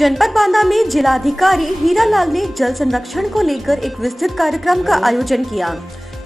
जनपद बांदा में जिलाधिकारी हीरा लाल ने जल संरक्षण को लेकर एक विस्तृत कार्यक्रम का आयोजन किया,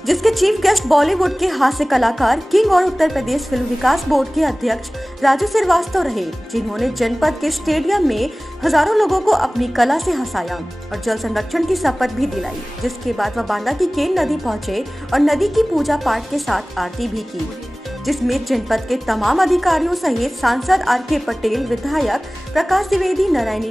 जिसके चीफ गेस्ट बॉलीवुड के हास्य कलाकार, किंग और उत्तर प्रदेश फ़िल्म विकास बोर्ड के अध्यक्ष राजू श्रीवास्तव रहे, जिन्होंने जनपद के स्टेडियम में हज़ारों लोगों को अपनी कला से हंसाया और जल संरक्षण की शपथ भी दिलाई, जिसके बाद वह बांदा की केन नदी पहुँचे और नदी की पूजा पाठ के साथ आरती भी की। जिसमें जनपद के तमाम अधिकारियों सहित सांसद आर के पटेल, विधायक प्रकाश द्विवेदी, नारायणी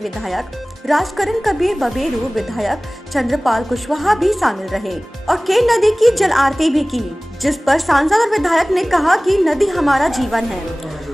विधायक, राजकरण कबीर बबेरू विधायक चंद्रपाल कुशवाहा भी शामिल रहे और के नदी की जल आरती भी की, जिस पर सांसद और विधायक ने कहा कि नदी हमारा जीवन है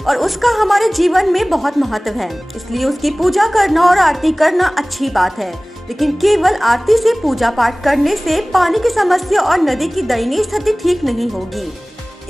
और उसका हमारे जीवन में बहुत महत्व है। इसलिए उसकी पूजा करना और आरती करना अच्छी बात है, लेकिन केवल आरती से पूजा पाठ करने से पानी की समस्या और नदी की दयनीय स्थिति ठीक नहीं होगी।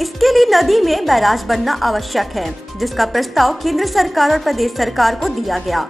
इसके लिए नदी में बैराज बनना आवश्यक है, जिसका प्रस्ताव केंद्र सरकार और प्रदेश सरकार को दिया गया।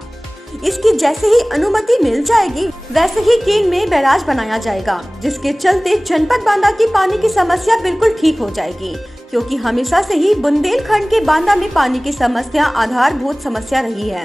इसकी जैसे ही अनुमति मिल जाएगी, वैसे ही केन में बैराज बनाया जाएगा, जिसके चलते जनपद बांदा की पानी की समस्या बिल्कुल ठीक हो जाएगी, क्योंकि हमेशा से ही बुंदेलखंड के बांदा में पानी की समस्या आधारभूत समस्या रही है।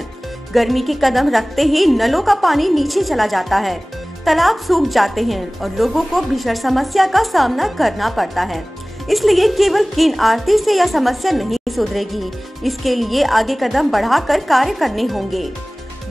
गर्मी के कदम रखते ही नलों का पानी नीचे चला जाता है। तालाब सूख जाते हैं और लोगों को भीषण समस्या का सामना करना पड़ता है। इसलिए केवल किन आरती से यह समस्या नहीं सुधरेगी। इसके लिए आगे कदम बढ़ाकर कार्य करने होंगे।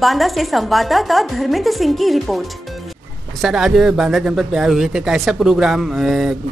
बांदा से संवाददाता धर्मेंद्र सिंह की रिपोर्ट। सर आज बांदा जनपद पे आए हुए थे। कैसा प्रोग्राम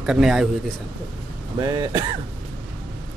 करने आए हुए थे सर? मैं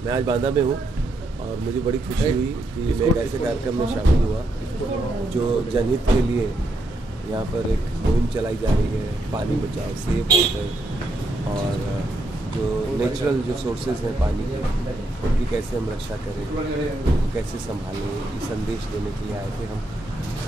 मैं आज बांदा में हूँ और मुझे बड़ी खुशी हुई कि मैं एक ऐसे कार्यक्रम में शामिल हुआ जो जनहित के लिए यहाँ पर एक मुहिम चलाई जा रही है पानी बचाओ सेफ़ वाटर जो नेचुरल जो सोर्सेज हैं पानी के उनकी कैसे हम रक्षा करें उनको कैसे संभालें ये संदेश देने के लिए आए थे हम।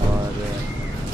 और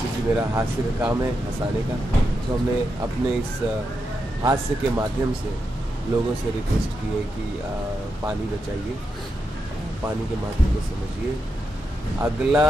क्योंकि मेरा हास्य का काम है हंसाने का तो हमने अपने इस हास्य के माध्यम से लोगों से रिक्वेस्ट की है कि आ, पानी बचाइए पानी के महत्व को समझिए। अगला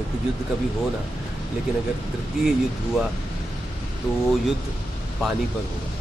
एक युद्ध कभी हो ना लेकिन अगर तृतीय युद्ध हुआ तो वो युद्ध पानी पर होगा।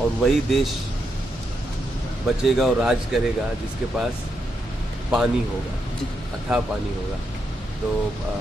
और वही देश बचेगा और राज करेगा जिसके पास पानी होगा अथा पानी होगा। तो आ,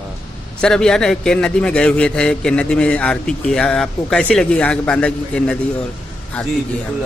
सर अभी यार केन नदी में गए हुए थे केन नदी में आरती की आपको कैसी लगी यहाँ के बांदा की केन नदी और आरती जी बिल्कुल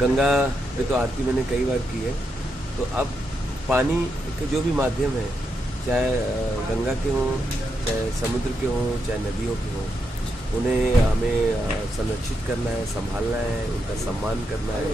गंगा पे तो आरती मैंने कई बार की है। तो अब पानी के जो भी माध्यम है चाहे गंगा के हों चाहे समुद्र के हों चाहे नदियों के हों उन्हें हमें संरक्षित करना है संभालना है उनका सम्मान करना है।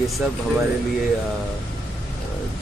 ये सब हमारे लिए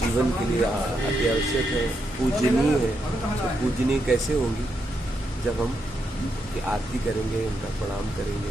जीवन के लिए अत्यावश्यक है पूजनीय है। तो पूजनीय कैसे होंगी? जब हम आरती करेंगे उनका प्रणाम करेंगे।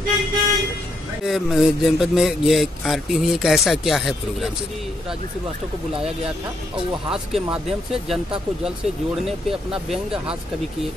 जनपद में ये आरती हुई है कैसा क्या है प्रोग्राम? से राजू श्रीवास्तव को बुलाया गया था और वो हाथ के माध्यम से जनता को जल से जोड़ने पे अपना व्यंग हाथ कभी किए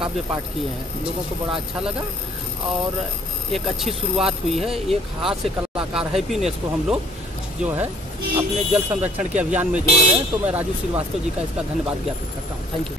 काव्य पाठ किए हैं। लोगों को बड़ा अच्छा लगा और एक अच्छी शुरुआत हुई है। एक हाथ से कलाकार हैप्पीनेस को हम लोग जो है अपने जल संरक्षण के अभियान में जोड़ रहे हैं। तो मैं राजू श्रीवास्तव जी का इसका धन्यवाद ज्ञापित करता हूँ। थैंक यू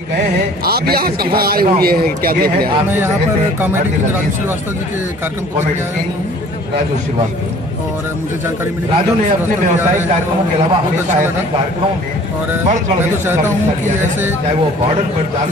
आप यहाँ कहाँ आए हुए हैं? क्या देख रहे हैं? मैं यहाँ पर कॉमेडी राजू श्रीवास्तव जी के कार्यक्रम को लेकर आया हूँ। राजू श्रीवास्तव। और मुझे जानकारी मिली राजू ने अपने व्यवसायिक कार्यक्रमों के अलावा बहुत अच्छा लगा कार्यक्रमों में और मैं तो चाहता हूँ कि ऐसे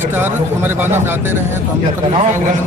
स्टार हमारे बांधा में आते रहे तो हम लोग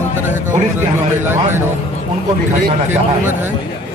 होता रहेगा और उनको भी है।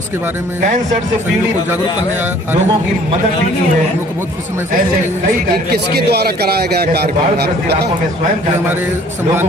उसके बारे में कैंसर से पीड़ित जागरूक करने लोगों की मदद की है। हम लोग को बहुत खुशी महसूस किसके द्वारा कराया गया कार्यक्रम? हमारे सम्मान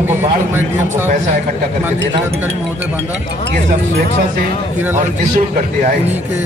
पैसा इकट्ठा करके देना। अधिकारी महोदय बांदा ये सब स्वेच्छा से और निःशुल्क करते आए के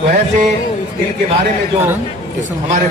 तो ऐसे इनके बारे में जो हमारे